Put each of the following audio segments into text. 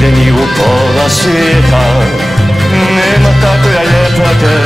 meni u pola svijeta Nema takve ljepote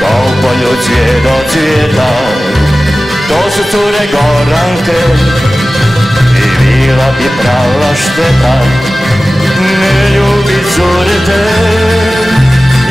Kao polju cvijedo cvijeta To su cure goranke I bila bi prava šteta Ne ljubi cure te.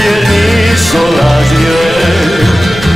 Jer nisu lažljive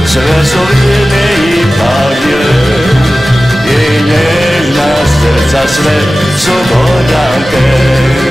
Sve su vjerne i pažljive I nježna srca sve su svoboda te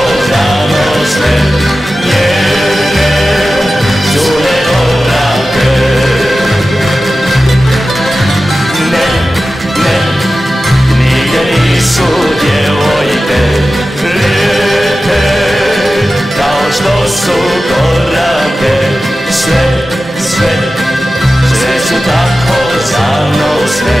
sve su tako zanosne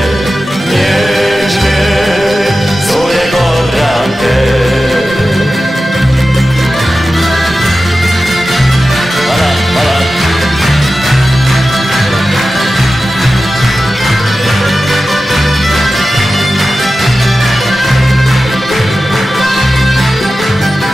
Nježne cure goranke Hvala, hvala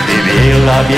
I bila bi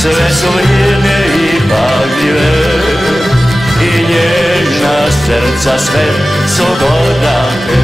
Sve su vrijedne i pažljive I nježna srca sve su goranke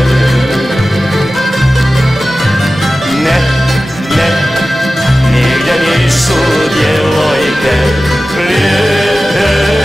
Ne, ne, nigdje nisu djevojke lijepe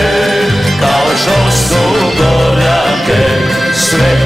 kao što su goranke sve,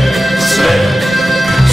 sve,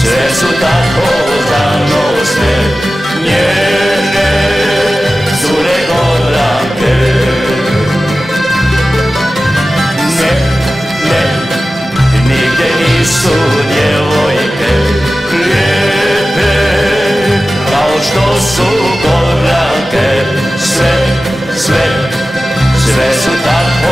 sve su tako zanosne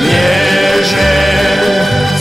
Jerzy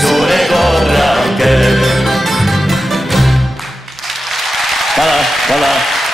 Córego Rankę. Pala, pala.